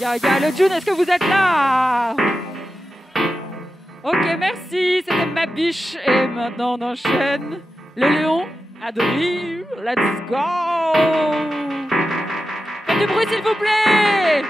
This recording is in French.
Ya ya le June, est-ce que vous êtes là? Ok, merci, c'était ma biche. Et maintenant on enchaîne. Le lion, Adori, let's go Faites du bruit s'il vous plaît